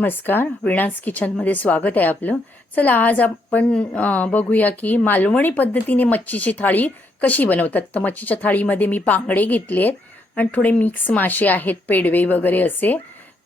नमस्कार. विणास किचनमध्ये स्वागत आहे आपलं. चला आज आपण बघूया की मालवणी पद्धतीने मच्छीची थाळी कशी बनवतात. तर मच्छीच्या थाळीमध्ये मी बांगडे घेतले आहेत आणि थोडे मिक्स मासे आहेत पेडवे वगैरे असे.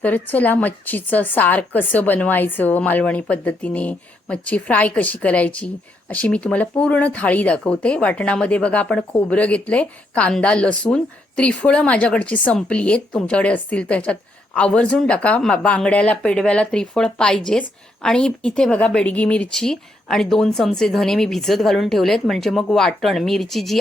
तर चला मच्छीचं सार कसं बनवायचं मालवणी पद्धतीने मच्छी फ्राय कशी करायची अशी मी तुम्हाला पूर्ण थाळी दाखवते. वाटणामध्ये बघा आपण खोबरं घेतलंय कांदा लसूण त्रिफळं माझ्याकडची संपली आहेत. तुमच्याकडे असतील तर ह्याच्यात आवर्जून टाका मा- बांगड्याला पेडव्याला त्रिफळ पाहिजेच. आणि इथे बघा बेडगी मिरची आणि दोन चमचे धने मी भिजत घालून ठेवलेत. म्हणजे मग वाटण मिरची जी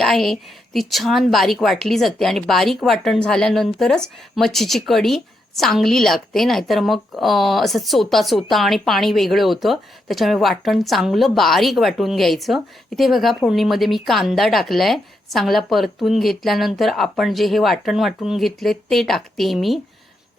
आहे ती छान बारीक वाटली जाते. आणि बारीक वाटण झाल्यानंतरच मच्छीची कढी चांगली लागते. नाहीतर मग असं चोता चोता आणि पाणी वेगळं होतं. त्याच्यामुळे वाटण चांगलं बारीक वाटून घ्यायचं. इथे बघा फोडणीमध्ये मी कांदा टाकलाय. चांगला परतून घेतल्यानंतर आपण जे हे वाटण वाटून घेतले ते टाकते मी.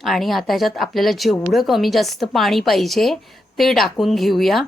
आणि आता ह्याच्यात आपल्याला जेवढं कमी जास्त पाणी पाहिजे ते टाकून घेऊया.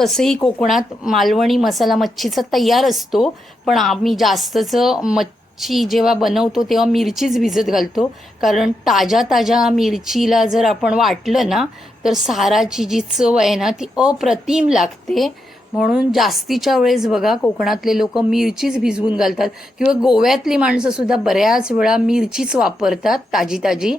तसंही कोकणात मालवणी मसाला मच्छीचा तयार असतो पण आम्ही जास्तचं मच्छी जेव्हा बनवतो तेव्हा मिरचीच भिजत घालतो. कारण ताज्या ताज्या मिरचीला जर आपण वाटलं ना तर साराची जी चव आहे ना ती अप्रतिम लागते. म्हणून जास्तीच्या वेळेस बघा कोकणातले लोक मिरचीच भिजवून घालतात. किंवा गोव्यातली माणसंसुद्धा बऱ्याच वेळा मिरचीच वापरतात ताजी ताजी.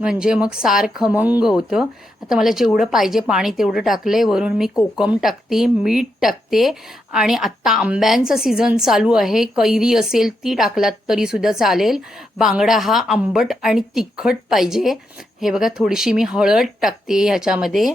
म्हणजे मग सार खमंग होतं. आता मला जेवढं पाहिजे पाणी तेवढं टाकलंय. वरून मी कोकम टाकते मीठ टाकते आणि आत्ता आंब्यांचं सीझन चालू आहे. कैरी असेल ती टाकलात तरी सुद्धा चालेल. बांगडा हा आंबट आणि तिखट पाहिजे. हे बघा थोडीशी मी हळद टाकते ह्याच्यामध्ये.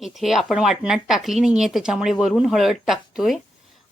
इथे आपण वाटणात टाकली नाही आहे त्याच्यामुळे वरून हळद टाकतोय.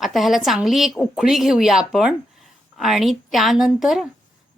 आता ह्याला चांगली एक उखळी घेऊया आपण. आणि त्यानंतर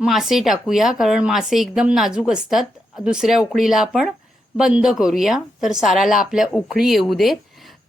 मासे टाकूया कारण मासे एकदम नाजूक असतात. दुसऱ्या उकळीला आपण बंद करूया. तर साराला आपल्या उखळी येऊ देत.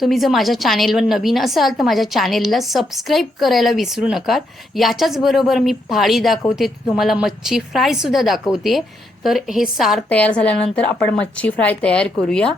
तुम्ही जर माझ्या चॅनेलवर नवीन असाल तर माझ्या चॅनेलला सबस्क्राईब करायला विसरू नका. याच्याच बरोबर मी थाळी दाखवते. तुम्हाला मच्छी फ्रायसुद्धा दाखवते. तर हे सार तयार झाल्यानंतर आपण मच्छी फ्राय तयार करूया.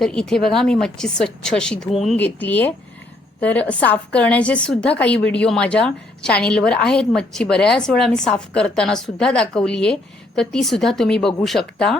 तर इथे बघा मी मच्छी स्वच्छ अशी धुवून घेतली आहे तर साफ करण्याचे सुद्धा काही व्हिडिओ माझ्या चॅनेलवर आहेत. मच्छी बऱ्याच वेळा मी साफ करताना सुद्धा दाखवली आहे तर ती सुद्धा तुम्ही बघू शकता.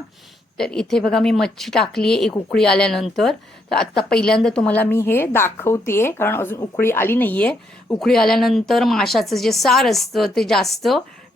तर इथे बघा मी मच्छी टाकली आहे एक उकळी आल्यानंतर. तर आत्ता पहिल्यांदा तुम्हाला मी हे दाखवते कारण अजून उकळी आली नाही आहे उकळी आल्यानंतर माशाचं जे सार असतं ते जास्त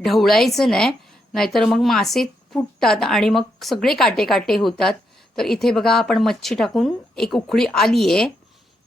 ढवळायचं नाही. नाहीतर मग मासे फुटतात आणि मग सगळे काटे काटे होतात. तर इथे बघा आपण मच्छी टाकून एक उकळी आली आहे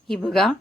ही बघा.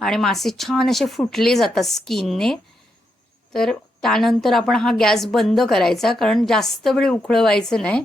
आणि मासे छान असे फुटले जातात स्किनने. तर त्यानंतर आपण हा गॅस बंद करायचा कारण जास्त वेळ उखळवायचं नाही.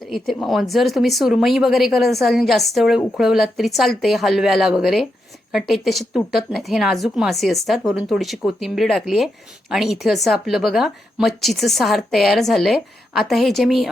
तर इथे जर तुम्ही सुरमई वगैरे करत असाल आणि जास्त वेळ उखळवलात तरी चालते हलव्याला वगैरे. कारण ते तसे तुटत नाहीत. हे नाजूक मासे असतात. वरून थोडीशी कोथिंबीर टाकली आहे. आणि इथे असं आपलं बघा मच्छीचं सार तयार झालं आहे आता हे जे मी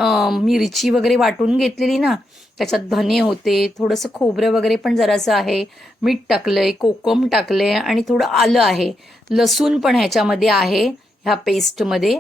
मिरची वगैरे वाटून घेतलेली ना त्याच्यात धने होते थोडंसं खोबरं वगैरे पण जरासं आहे. मीठ टाकलंय कोकम टाकलंय आणि थोडं आलं आहे. लसूण पण ह्याच्यामध्ये आहे ह्या पेस्टमध्ये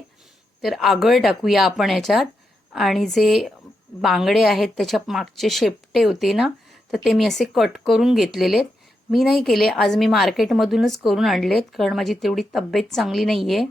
तर आगळ टाकूया आपण ह्याच्यात. आणि जे बांगडे आहेत त्याच्या मागचे शेपटे होते ना तर ते मी असे कट करून घेतलेले आहेत मी नाही केले आज मी मार्केटमधूनच करून आणलेत कारण माझी तेवढी तब्येत चांगली नाही आहे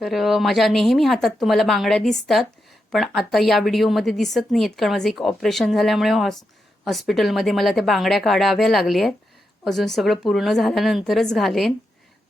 तर माझ्या नेहमी हातात तुम्हाला बांगड्या दिसतात पण आता या व्हिडिओमध्ये दिसत नाही आहेत कारण माझं एक ऑपरेशन झाल्यामुळे हॉस हॉस्पिटलमध्ये मला त्या बांगड्या काढाव्या लागल्या आहेत अजून सगळं पूर्ण झाल्यानंतरच घालेन.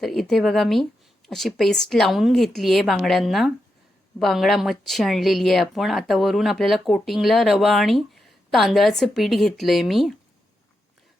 तर इथे बघा मी अशी पेस्ट लावून घेतली आहे बांगड्यांना. बांगडा मच्छी आणलेली आहे आपण. आता वरून आपल्याला कोटिंगला रवा आणि तांदळाचं पीठ घेतलं आहे मी.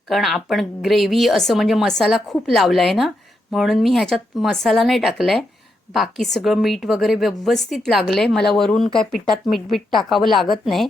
कारण आपण ग्रेव्ही असं म्हणजे मसाला खूप लावला आहे ना म्हणून मी ह्याच्यात मसाला नाही टाकला आहे बाकी सगळं मीठ वगैरे व्यवस्थित लागलं आहे मला वरून काय पिठात मीठ बीठ टाकावं लागत नाही.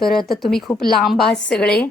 तर आता तुम्ही खूप लांब आहात सगळे.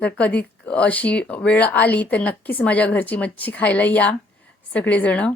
तर कधी अशी वेळ आली तर नक्कीच माझ्या घरची मच्छी खायला या सगळेजणं.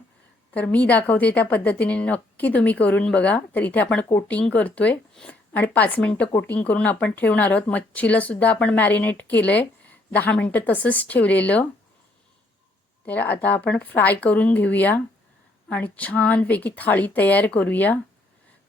तर मी दाखवते त्या पद्धतीने नक्की तुम्ही करून बघा. तर इथे आपण कोटिंग करतोय. आणि पाच मिनटं कोटिंग करून आपण ठेवणार आहोत. मच्छीला सुद्धा आपण मॅरिनेट केलं आहे दहा मिनटं तसंच ठेवलेलं. तर आता आपण फ्राय करून घेऊया. आणि छानपैकी थाळी तयार करूया.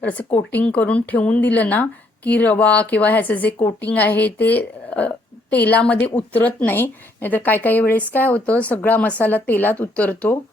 तर असं कोटिंग करून ठेवून दिलं ना की रवा किंवा ह्याचं जे कोटिंग आहे ते तेलामध्ये उतरत नाही. नाहीतर काय काही वेळेस काय होतं सगळा मसाला तेलात उतरतो.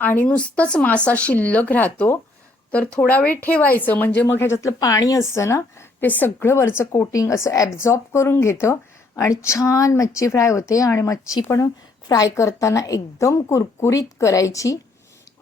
आणि नुसतंच मासा शिल्लक राहतो तर थोडा वेळ ठेवायचं म्हणजे मग ह्याच्यातलं पाणी असतं ना ते सगळं वरचं कोटिंग असं ॲब्झॉर्ब करून घेतं. आणि छान मच्छी फ्राय होते आणि मच्छी पण फ्राय करताना एकदम कुरकुरीत करायची.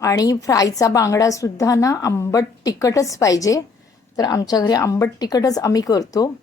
आणि फ्रायचा बांगडासुद्धा ना आंबट तिखटच पाहिजे. तर आमच्या घरी आंबट तिखटच आम्ही करतो.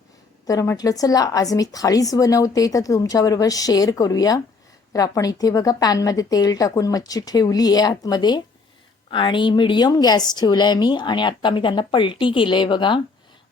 तर म्हटलं चला आज मी थाळीच बनवते तर तुमच्याबरोबर शेअर करूया. तर आपण इथे बघा पॅनमध्ये तेल टाकून मच्छी ठेवली आहे आतमध्ये. आणि मिडियम गॅस ठेवला आहे मी. आणि आत्ता मी त्यांना पलटी केलं आहे बघा.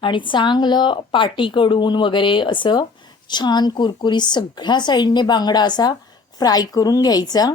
आणि चांगलं पाटीकडून वगैरे असं छान कुरकुरी सगळ्या साईडने बांगडा असा फ्राय करून घ्यायचा.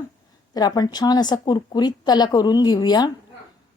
तर आपण छान असा कुरकुरीत त्याला करून घेऊया.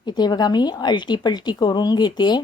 इथे बघा मी अलटी पलटी करून घेते.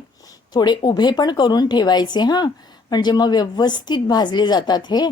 थोडे उभे पण करून ठेवायचे हां. म्हणजे मग व्यवस्थित भाजले जातात हे.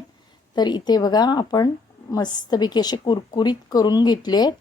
तर इथे बघा आपण मस्तपैकी असे कुरकुरीत करून घेतले आहेत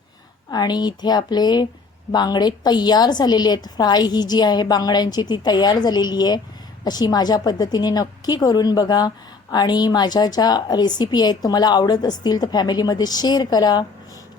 आणि इथे आपले बांगडे तयार झालेले आहेत. फ्राय ही जी आहे बांगड्यांची ती तयार झालेली आहे. अशी माझ्या पद्धतीने नक्की करून बघा. आणि माझ्या ज्या रेसिपी आहेत तुम्हाला आवडत असतील तर फॅमिलीमध्ये शेअर करा.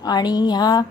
आणि ह्या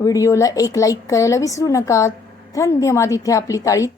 व्हिडिओला एक लाईक करायला विसरू नका. धन्यवाद. इथे आपली ताळी